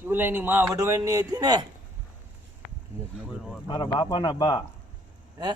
શિવલાઈની માં વઢવાઈની હતી ને? મારા બાપાના બા. હે?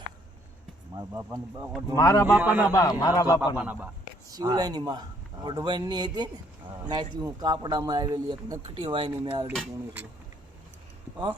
મારા બાપાના બા મારા બાપાના બા મારા બાપાના બા. શિવલાઈની માં વઢવાઈની હતી ને? નાથી હું કાપડામાં આવેલી એક નકટી વાયની મેં આરડી ભણું છું. હો?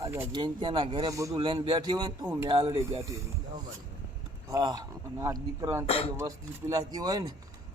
આજે જયંતિના ઘરે બધું લઈને બેઠી હોય ને તું મેં આલડી બેઠી છું. હા અને આ દીકરાને તારી વસ્તી પીલાતી હોય ને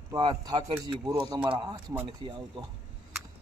તો આ ઠાકરજી ભૂરો તમારા હાથમાં નથી આવતો.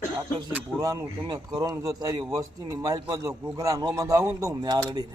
ઠાકરસિંહ ભૂરાનું તમે કરો ને જો તારી વસ્તીની માઇલ પર જો ઘૂઘરા ન બંધાવું ને તો હું મેળડી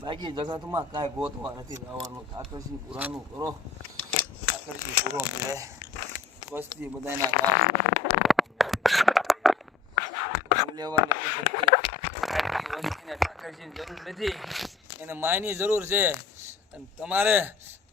બાકી જગતમાં કાંઈ ગોતવા નથી જવાનું. આકર્ષી ભૂરાનું કરો. આકર્ષી ભૂરો મળે વસ્તી બધાના ઠાકરસિંહની જરૂર નથી. એને માયની જરૂર છે. અને તમારે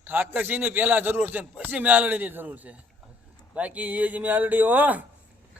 ઠાકરસિંહની પહેલાં જરૂર છે ને પછી મેલડીની જરૂર છે. બાકી એ જ મેલડી હો.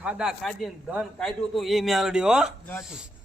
ખાડા ખાધીને ધન કાઢ્યું તું એ મેળડી હો.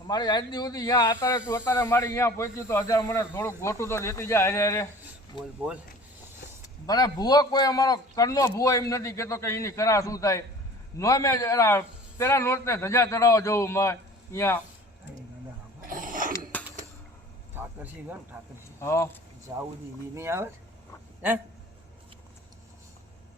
મારી આજની સુધી અહીંયા અત્યારે તું અત્યારે મારી અહીંયા પહોંચ્યું તો હજાર મને થોડુંક ગોટું તો લેતી જાય અરે અરે બોલ બોલ. મને ભૂવો કોઈ અમારો કરનો ભૂવો એમ નથી કહેતો કે એની કરા શું થાય. નો મેં પેલા નોટને ધજા ચડાવવા જવું મેં અહીંયા ઠાકરસિંહ ગયો ને ઠાકરસિંહ હા જાઉદી એ નહીં આવે? હે?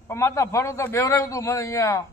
પણ માતા ફરું તો બેવરાયું તું મને અહીંયા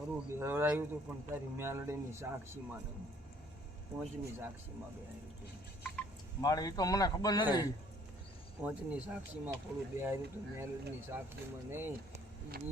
ખરું બેહરાયું હતું પણ તારી મેલડીની સાક્ષીમાં નહીં. પહોંચની સાક્ષીમાં બેહાર્યું હતું મારે એ તો મને ખબર નથી. પહોંચની સાક્ષીમાં થોડું બેહાર્યું હતું મેલડીની સાક્ષીમાં નહીં.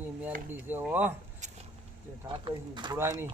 એ મેલડી છે હો જે ઠાકરજી ભુરાની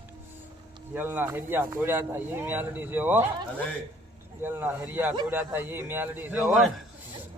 જેલના હેરિયા તોડ્યા હતા એ મેલડી છે હો. જેલના હેરિયા તોડ્યા હતા એ મેલડી છે હો.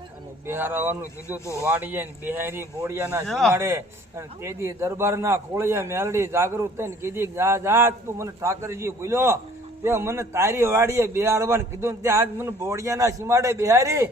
અને બિહારવાનું કીધું તું વાડીએ ને બિહારી બોડિયાના શિમાડે અને તેદી દરબારના ખોળિયા મેલડી જાગૃત થઈને કીધી જા જા તું મને ઠાકરજી બોલ્યો તે મને તારી વાડીએ બિહારવાનું કીધું ને તે આજ મને બોડિયાના શિમાડે બિહારી.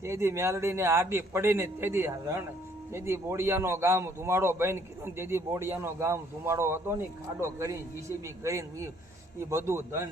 તેદી મેલડીને આડી પડીને તેદી રણ તેદી બોડિયાનો ગામ ધુમાડો બન કીધું ને તેદી બોડિયાનો ગામ ધુમાડો હતો ને ખાડો કરી જીસીબી કરીને એ બધું ધન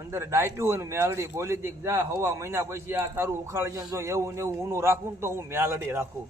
અંદર ડાટ્યું અને મેલડી બોલી હતી કે જા હવા મહિના પછી આ તારું ઉખાડી જો એવું ને એવું ઊનું રાખું ને તો હું મેલડી રાખું.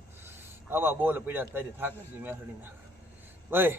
આવા બોલ પડ્યા તારી થાકરજી મેલડીના. ભાઈ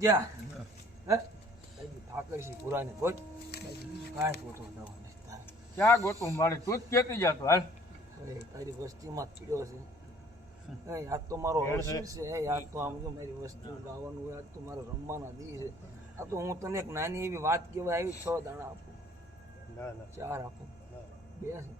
જ્યાં હે? તારી ઠાકરજી પુરાની બોલ. કાંઈ ખોટો દવા ક્યાં ગોતું મારે? તું જ કહેતી જતો હાલ. તારી વસ્તીમાં થયો છે. એ આજ તો મારો હર્ષ છે. એ આજ તો આમ જો મારી વસ્તી ગાવાનું હોય આજ તો મારો રમવાના દી છે. આ તો હું તને એક નાની એવી વાત કહેવાય આવી છ દાણા આપું. ચાર આપું. બે છે.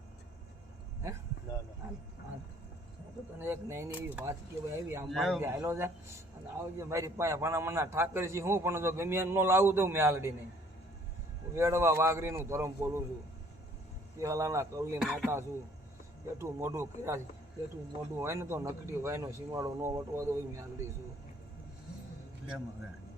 હે? હાલ, હાલ. તો તને એક નાની એવી વાત કહેવાય આવી આમ મારી હાલો જા અને આવજે મારી પાસે ભણામણા ઠાકર છે હું પણ જો ગમે ન લાવું દઉં મેં આલડી નહીં. વેડવા વાઘરીનું ધરમ બોલું છું. પેલાના કવલી માતા છું. બેઠું મોઢું કર્યા છે. બેઠું મોઢું હોય ને તો નકડી હોય નો સીમાડો ન વટવા દો મેલડી છું.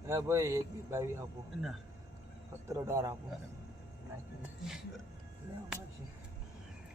હે ભાઈ એક બી બાવી આપો. સત્તર અઢાર આપો.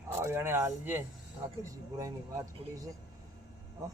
આવે એને હાલજે. ઠાકરસિંહ પુરાઈની વાત પડી છે. હો?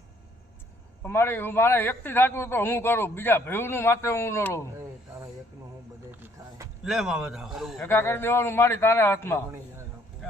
હું મારા એકથી થતું તો હું કરું બીજા ભેવનું માત્ર હું ન રહું તારા એકનું હું બધેથી થાય. લે માં બધા ભેગા કરી દેવાનું મારી તારા હાથમાં.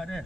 અરે.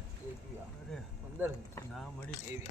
પંદર ના મળી. એવી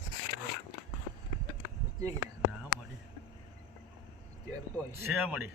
ઠીક ને ના મળી ત્યારે તો હશે. છે મળી.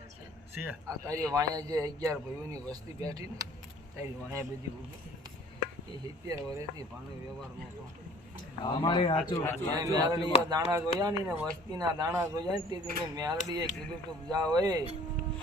છે. આ તારી વાયા જે અગિયાર ભાઈઓની વસ્તી બેઠી ને તારી વાયા બધી એ સિત્તેર વર્ષથી ભાણે વ્યવહાર નહોતો મેલડીએ દાણા જોયા ને વસ્તીના દાણા જોયા ને તેથી મેં મેલડીએ કીધું તું જા હોય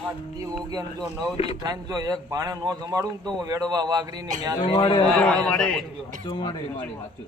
આ દી ને જો નવ દી થાય ને જો એક ભાણે નો જમાડું તો હું વેડવા વાઘરીની મેલડી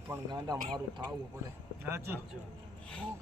પણ ગાંડા મારું થાવું પડે.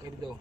કરી દઉં.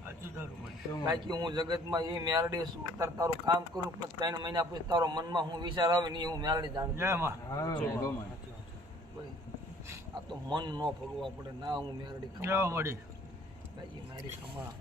બાકી હું જગતમાં એ મેરડી શું તાર તારું કામ કરું પછી ત્રણ મહિના પછી તારો મનમાં હું વિચાર આવે ને હું મેલડી જાણું. આ તો મન ન ફરવા પડે ના હું મેરડી ખમા મળી. બાકી મારી ખમા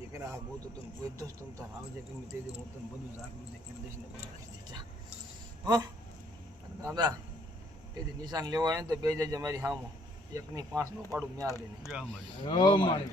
દીકરા આ ગોતો તને કોઈ દોસ્ત તમ તાર આવજે ગમે તે હું તને બધું જાગૃતિ કરી દઈશ ને બધું કરી દઈશ. જા. હો? દાદા તેથી નિશાન લેવા આવે ને તો બે જજે મારી હામો. એકની પાંચનું પાડું નહીં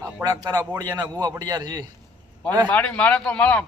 આપણા તારા બોડિયાના ભૂવા પડિયાર છે. પણ મારી મારે તો મારા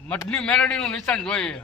મઢની મેલડીનું નિશાન જોઈએ.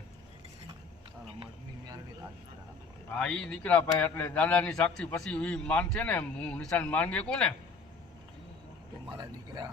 હા એ દીકરા ભાઈ એટલે દાદાની સાક્ષી પછી એ માન છે ને હું નિશાન માંગી શકું ને મારા મારા દીકરા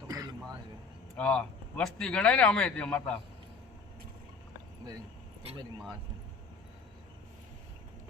તમારી માં છે. હા વસ્તી ગણાય ને અમે તે માતા. તમારી માં છે.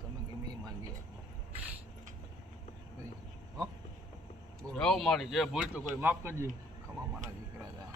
તમે ગમે એ માંગી આપો મારી જે ભૂલ તો કોઈ માફ કરજો. ખમા મારા દીકરા જા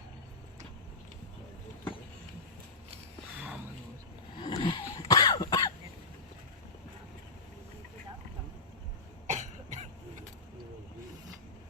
હા, બધી વસ્તુ.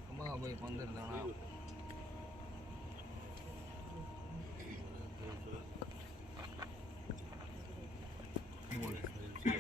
ખમા ભાઈ પંદર જણા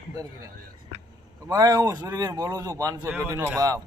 પંદર કર્યા. ભાઈ હું સુરવીર બોલું છું પાંચસો પેઢીનો બાપ.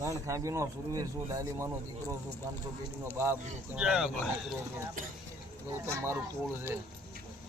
રાણ ખાંભીનો સુરવીર છું ડાલીમાનો દીકરો છું પાંચસો પેઢીનો બાપ છું દીકરો છું. ગૌતમ મારું કુળ છે.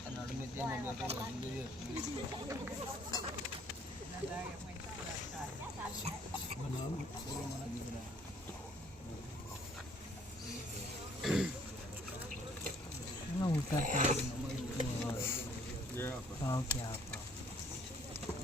અને અડમિતિયામાં બેઠેલો સુરવીર.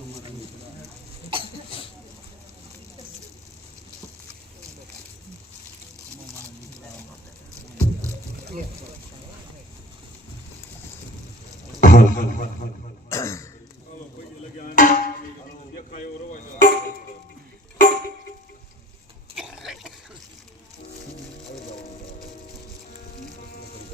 બોલો મારા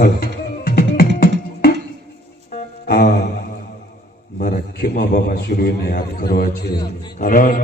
દીકરા આ મારા ખેમા બાબા સુરવીને યાદ કરવા છે. કારણ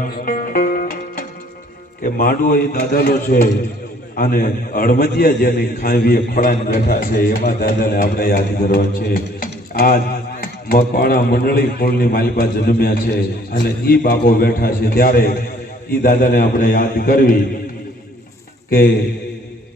કે માંડવો એ દાદાનો છે અને અડમતિયા જેની ખાંવીએ ખોળાને બેઠા છે એવા દાદાને આપણે યાદ કરવા છે. આ મકવાણા મંડળી કુળની માલિકા જન્મ્યા છે અને ઈ બાપો બેઠા છે. ત્યારે ઈ દાદાને આપણે યાદ કરવી કે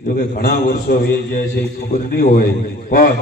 જો ઘણા વર્ષો વી જાય છે ખબર નહીં હોય, પણ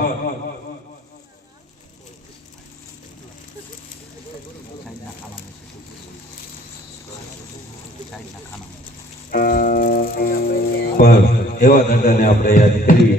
પણ એવા દાદાને આપણે યાદ કરીએ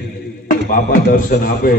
બાપા દર્શન આપે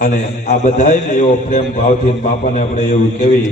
અને આ બધાને એવો પ્રેમ ભાવથી બાપાને આપણે એવું કહેવી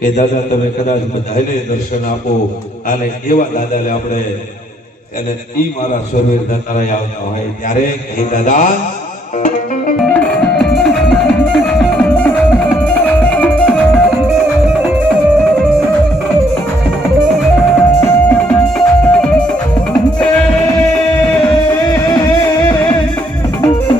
કે, દાદા, તમે કદાચ બધાયને દર્શન આપો. અને એવા દાદાને આપણે એને ઈ મારા સ્વરવીર દાતારાય આવતા હોય. ત્યારે કહી દાદા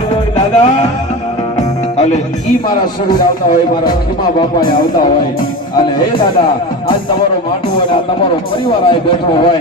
જોઈ દાદા. અને ઈ મારા શરીર આવતા હોય, મારા ખીમા બાપા આવતા હોય. અને હે દાદા, આજ તમારો માટું આ તમારો પરિવાર આ બેઠો હોય.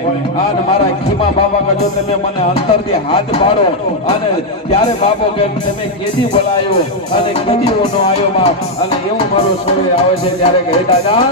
અને મારા ખીમા બાપા જો તમે મને અંતરથી હાથ પાડો અને ત્યારે બાપો કે, તમે કેદી બોલાયો અને કેદી નો આવ્યો બાપ. અને એવું મારો શરીર આવે છે ત્યારે કહે દાદા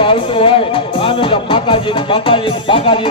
આવતું હોય. આને તો કાકાજી ને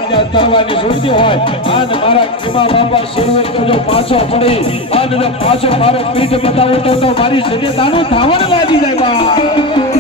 ને તરવાની છૂટતી હોય. આને મારા ખીમા બાપા શિરવેર જો પાછો પડી. અને પાછો મારે પીઠ બતાવો તો મારી સજ્જતાનું ધાવણ લાગી જાય બા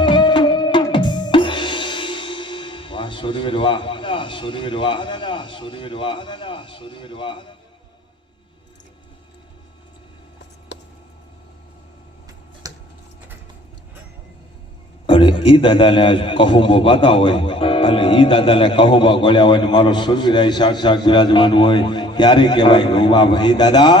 દાદાને કહુંબો બાતા હોય. અને એ દાદાને કહુંબા ગોળ્યા હોય ને મારો સૂર્યરાય શાક શાક બિરાજમાન હોય, ત્યારે કહેવાય કે વાહ ભાઈ દાદા.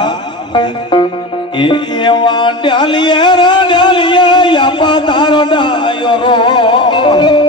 એ એવા ડાલિયા રા ડાલિયા યાપા તારો ડાયો રો.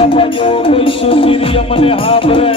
કોઈ હાંભળે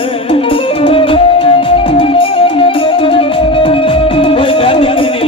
કોઈ ગાંધીજીની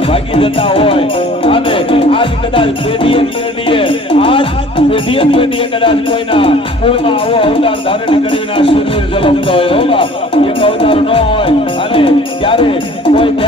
ભાગી જતા હોય અને આજ કદાચ પેઢીએ કદાચ કોઈના આવો અવતાર ધારણ કરીને સૂર્ય જલમતો હોય હો એક અવતાર ન હોય. અને કોઈ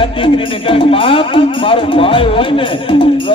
બેન દીકરીને કહે બાપ, મારો ભાઈ હોય ને,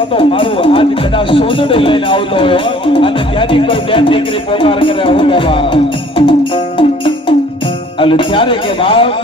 તો મારું આજ કદાચ સોદડ લઈને આવતો હોય અને ત્યાંથી કોઈ બેન દીકરી પોકાર કરે, હું કહેવા અને ત્યારે કે બાપ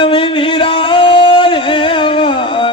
એમ વીરા રે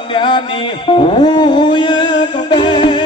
જ્ઞાની હું એક બેનડી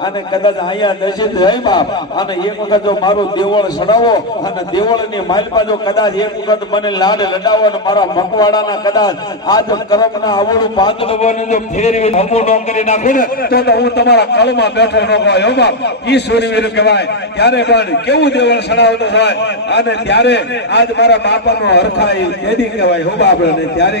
અને કદાચ અહીંયા દર્શિત હોય બાપ, અને એક વખત જો મારું દેવળ સડાવો, અને દેવળની માલમાં જો કદાચ એક વખત મને લાડ લડાવો અને મારા મકવાડાના કદાચ આજ કરમના અવળું પાંદડું બને જો ફેરવી હમું ન નાખું ને, તો હું તમારા કળમાં બેઠો ન હોય બાપ. ઈ વીર કહેવાય, ત્યારે પણ કેવું દેવળ સડાવતો હોય? અને ત્યારે આજ મારા બાપાનો હરખાય તેદી કહેવાય, હો બાપ, અને ત્યારે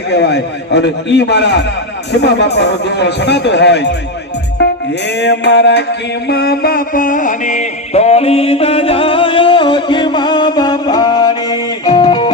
કહેવાય. અને ઈ મારા ખીમા બાપાનો દેવળ સડાતો હોય. એ મારા ખીમા બાપાની તોળી દજાયો ખીમા બાપાની.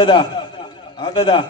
દાદા હા દાદા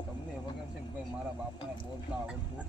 તમને વગર છે કે ભાઈ મારા બાપાને બોલતા આવડતું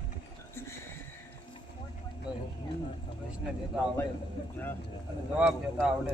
જવાબ દેતા આવડે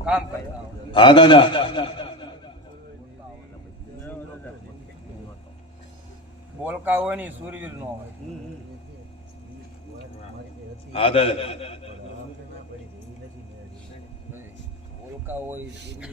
કામ કરતા આવડે હા દાદા બોલકા હોય ને ઈ નો હોય. બોલકા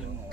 નો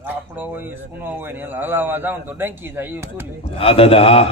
રાપડો હોય સૂનો હોય ને હલાવા જાવ તો ડંકી જાય એ શૂરવીર. હા દાદા હા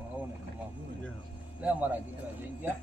આવો ને મારા દીકરા જઈ ગયા.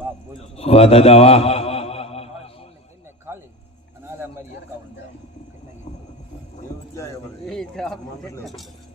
આ વાહ દાદા વાહ. ખાલી અને આલે મારી હે?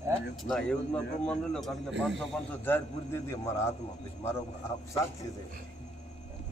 ના એવું જ મારે પ્રમાણ લો કારણ કે પાંચસો પાંચસો જાહેર પૂરી દીધી મારા હાથમાં. પછી મારો સાક્ષી છે.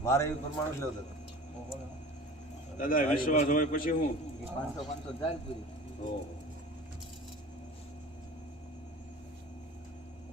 મારે એવું પ્રમાણ જ લેવું દાદા વિશ્વાસ હોય પછી હું? પાંચસો પાંચસો જાય પૂરી.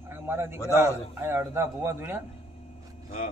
આ મારા દીકરા આ અડધા ભુવા ધૂણ્યા હા.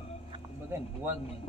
બધા ભુવા જ નહીં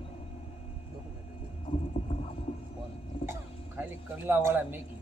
ખાલી કરલા વાળા મેકી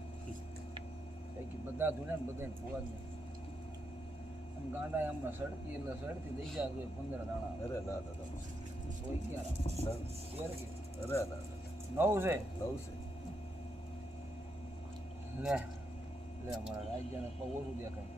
બધા ધૂણ્યા ને બધા ભુવા જ નહીં ગાંડા આમાં સડતી એટલે સડતી દઈ જાય જોઈએ પંદર દાણા અરે દાદા તમે. કોઈ ક્યાં અરે દાદા નવ છે? નવ છે. લે લે અમારા રાજ્યને પગ ઓછું દેખાય.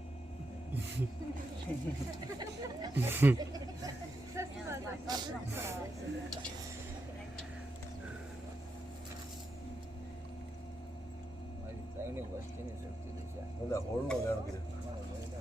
મારી ત્રણેય વસ્તીની શક્તિ દેખાય બધા હોળનો વેણ કર્યો.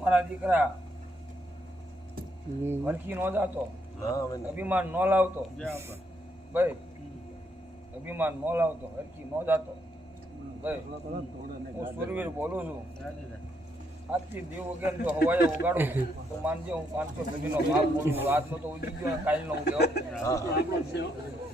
મારા દીકરા. વરખી નો જાતો. ના અભિમાન નો લાવતો. ભાઈ અભિમાન નો લાવતો હરખી નો જાતો. ભાઈ હું સુરવીર બોલું છું. આજથી દીવ વગેરે જો હવાએ ઉગાડું, તો માનજો હું પાંચસો પેઢીનો ભાવ બોલું. આજનો તો ઉગી ગયો કાલનો ઉગ્યો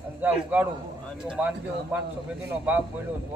અને જા ઉગાડું, તો માનજો હું પાંચસો પેઢીનો બાપ બોલ્યો તો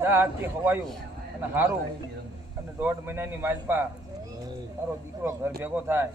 જા આજથી હવાયું અને હારું. અને દોઢ મહિનાની માલપા. તારો દીકરો ઘર ભેગો થાય.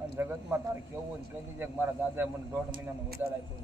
અને જગતમાં તારે કેવું ને કહી દીધે મારા દાદાએ મને દોઢ મહિનાનો વધારે આપ્યો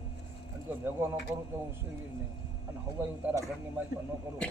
અને જો ભેગો ન કરું તો હું સુરવીર નહીં અને હવાયું તારા ઘરની માલપા ન કરું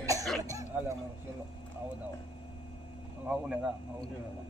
હાલે અમારો ચેલો આવો દાવો. આવું ને રા આવું ને રા.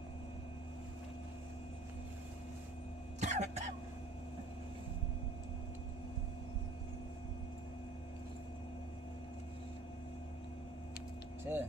છે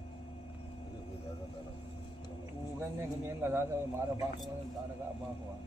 તું ગઈને કે મેં દાદા હવે મારે ને તારે કા પાકવા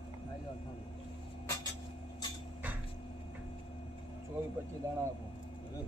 ચોવીસ પચીસ દાણા આપો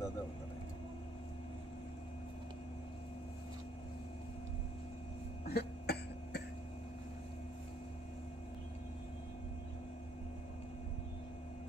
દાદા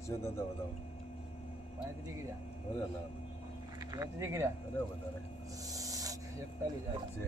વધારે. ધંધા બતાવો વધારે. પાંત્રીસ ગયા અરે ના. ચોત્રીસ ગયા અરે વધારે. એકતાલીસ જાય છે.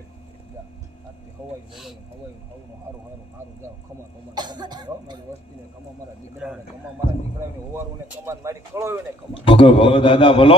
જા. આજથી હવાયું હવાયું હવાયું હવાનું હારું હારું હારું. જાઓ ખમા ખમા ખમા. મારી વસ્તીને ખમા મારા દીકરાઓને ખમા મારા દીકરાઓને હોવારુંને કમાન મારી કળોયોને ખમા. ભગો ભગો દાદા બોલ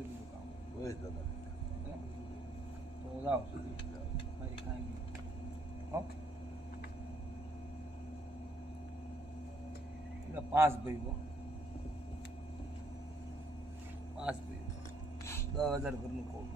બીજું કામ હોય જ દાદા હે? તો હું જાઉં મારી ખાઈ હો એટલે પાંચ ભાઈ હો પાંચ ભાઈ દસ હજાર ઘરનું કહું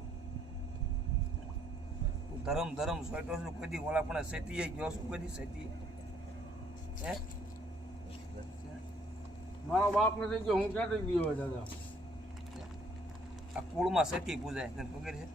તું ધરમ ધરમ સ્વેટર છું કોઈ દી ઓલા પણ સેતીએ ગયો છું કોઈ દી સેતી. હે? મારો બાપ નથી ગયો હું ક્યાંથી ગયો દાદા? આ કુળમાં સેતી પૂજાય તને ખબર છે?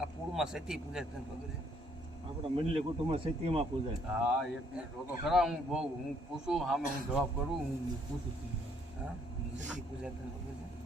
આ કુળમાં સેતી પૂજાય તને ખબર છે? આપણા મંડલી કુટુંબમાં સેતીમાં પૂજાય. હા એક મિનિટ તો ખરા હું બહુ હું પૂછું સામે હું જવાબ કરું હું પૂછું. હા? સેતી પૂજાય તને ખબર છે?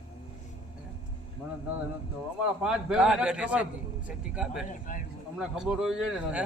મને દાદા નથી ખબર. અમારા પાંચ ભાઈ બેઠી ખબર. સતી સતી કા બેઠી? અમને ખબર હોય છે ને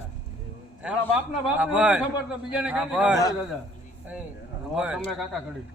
મારા બાપના બાપ ખબર તો બીજાને હા, ક્યાંથી ખબર ભાઈ. હોય દાદા? એ, તમે કાકા કરી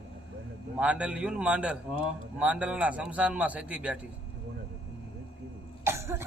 માંડલ યુન માંડલ? હા. માંડલના શમશાનમાં સતી બેઠી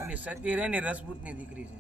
અને સતી રે ની રજપૂતની દીકરી છે.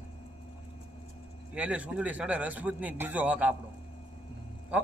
પેલી સુંદરી સડે રજપૂતની બીજો હક આપણો. હો?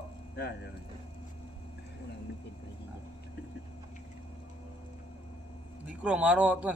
દીકરો મારો હતો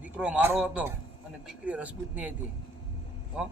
દીકરો મારો હતો અને દીકરી રસપૂતની હતી, હો.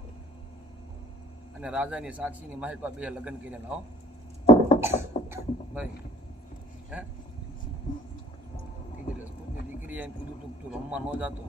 અને રાજાની સાક્ષીની માહિતી બે લગ્ન કરેલા, હો. ભાઈ, હે? દીકરી રસપૂતની દીકરી એમ કીધું તું તું રમવા ન જાતો.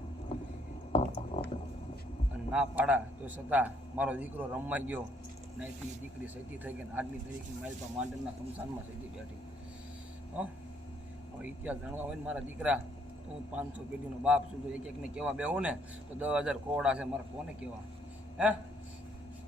અને ના પાડા તો છતાં મારો દીકરો રમવા ગયો. નાઈથી દીકરી સતી થઈ ગઈ આજની તારીખની પાસે માંડલના સમસાનમાં સતી બેઠી. હો. હવે ઇતિહાસ જાણવા હોય ને મારા દીકરા હું પાંચસો પેઢીનો બાપ છું એક એકને કહેવા બેહું ને તો દસ હજાર કોડા છે મારા કોને કહેવા? હે?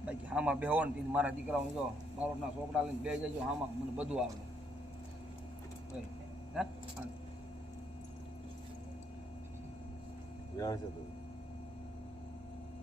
બાકી હામાં બેહો ને તીજ મારા દીકરાઓને જો બારોટના છોકરા લઈને બે જજો હામાં મને બધું આવડે. હે?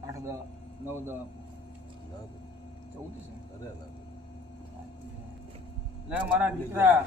આઠ દસ નવ ના ચૌદ છે? લે મારા દીકરા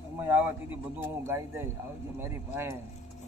સમય આવે તેથી બધું હું ગાઈ દઈ આવજે મારી પાસે.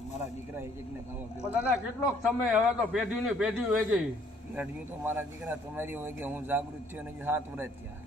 મારા દીકરા એક એકને ખાવા દાદા કેટલોક સમય હવે તો પેઢીની પેઢી હોય ગઈ. લડ્યું તો મારા દીકરા તમારી હોય ગઈ હું જાગૃત થયો ને સાત વર્ષ થયા.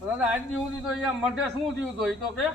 દાદા આજ દી સુધી તો અહીંયા મઢે શું થયું તો? એ તો કે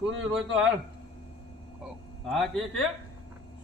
ચોરી રોય તો હાલ. હા કે કે?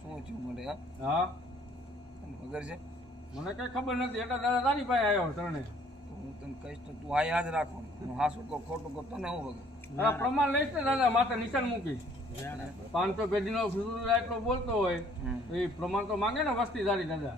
શું થયું મળે હા? ખબર છે? મને કઈ ખબર નથી એટલે દાદા તારી પાસે આવ્યો તને હું તને કહીશ તો તું આ યાદ રાખો. હું હાસું કહું ખોટું કહું તને હું વગર તારા પ્રમાણ લઈશ ને દાદા માથે નિશાન મૂકીશ પાંચસો પેઢીનો નો એટલો બોલતો હોય તો એ પ્રમાણ તો માંગે ને વસ્તી તારી દાદા.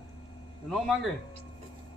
ન માંગે.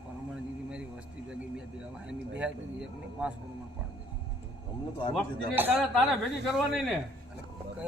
પરમણ દીદી મારી વસ્તી ભેગી બે બે હવે એની બે એકને પાંચ પરમણ પાડી દે. દાદા તારે ભેગી કરવાની ને.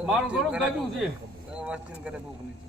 મારું ગાજું? છે. વસ્તી વસ્તીને કરે દુઃખ નથી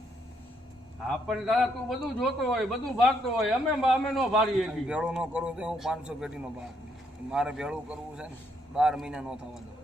હા પણ દાદા તું બધું જોતો હોય બધું ભાગતો હોય. અમે અમે નો છીએ. ભેળું ન કરું તો હું પાંચસો પેટીનો ભાગ. મારે ભેળું કરવું છે ને બાર મહિના નો થવા દો.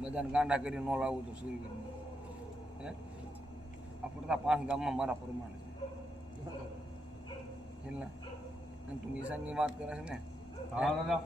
બધાને ગાંડા કરી ન લાવવું તો શું હે? આ પડતા પાંચ ગામમાં મારા પ્રમાણે છે. એટલે અને તું નિશાનની વાત કરે છે ને? હા દાદા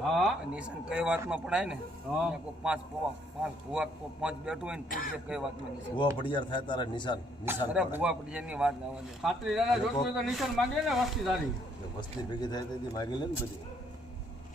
હા. નિશાન કઈ વાતમાં પડાય ને? હા. કોઈ પાંચ પોવા પાંચ ભુવા કોઈ પાંચ બેઠું હોય ને પૂછે કઈ વાતમાં નિશાન ભૂવા પડિયાર થાય તારે નિશાન નિશાન અરે. ભુવા પડિયાની વાત આવવા દે. ખાતરી દાદા જોતું તો નિશાન માંગે ને વસ્તી તારી વસ્તી ભેગી થાય તેથી માગી લે ને બધી.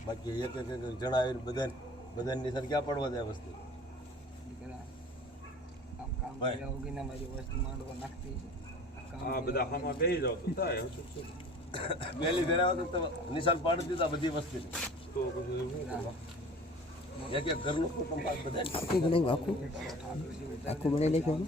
બાકી એક એક એક એક જણા આવીને બધાને બધાને ક્યાં પડવા જાય વસ્તી? હા બધા હામાં બેસી જાવ તો થાય શું શું? પહેલી ફેરા વખત તો નિશાન પાડી દીધા બધી વસ્તી તો? એક એક ઘરનું કુટુંબ આ આખું બનાવ્યું આખું? આખું બનાવી નાખ્યું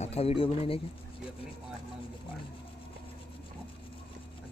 આખા વીડિયો બનાવી નાખ્યા?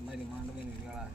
મારી માંડવીની વેળા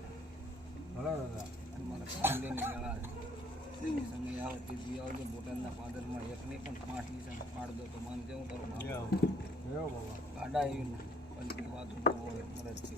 છે. સમય આવે તે દી આવજો બોટાદના પાદરમાં એક નહીં પણ પાંચ નિશાન પાડ દો તો માનજે હું તારો બાબા કાઢા એવી પલકી વાતો ન હોય મરજ છે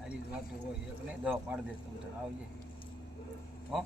આરી જ વાતો હોય એક નહીં દવા પાડ દે તમે આવજે હો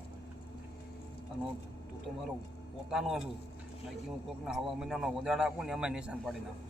અને તું તો મારો પોતાનો છું બાકી હું કોકના હવા મહિનાનો વધારે આપું ને એમાં નિશાન પાડી નાખું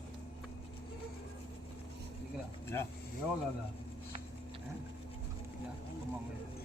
દીકરા દાદા મળે.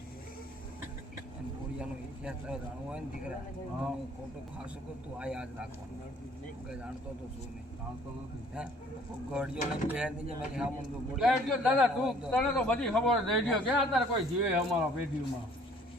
અને કોરિયાનો ઇતિહાસ તારે જાણવો હોય ને દીકરા તો હું ખોટું ખાસું કરું તું આ યાદ રાખવાનું કઈ જાણતો તો શું નહીં. જાણતો નથી. હે? ગઢિયો લઈને પહેર દીજે મારી હા મને દાદા તું તને તો બધી ખબર દઈ દો ક્યાં અત્યારે કોઈ જીવે અમારા પેઢીમાં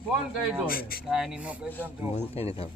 કોણ કહી દો કાંઈ નહીં કહી દઉં ને તો.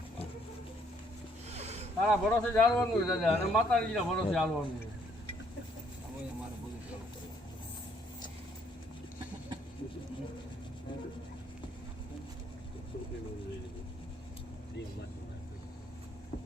તારા? ભરોસે ચાલવાનું છે દાદા અને માતાજીના ભરોસે ચાલવાનું છે હવે અમારે બધું ચાલુ કરવું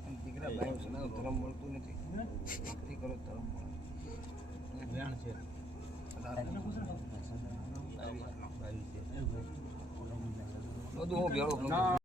અને દીકરા ભાઈ સલાહ ધર્મ મળતું નથી ભક્તિ કરો તો ધર્મ મળે બધું હું ભેળો કરું ના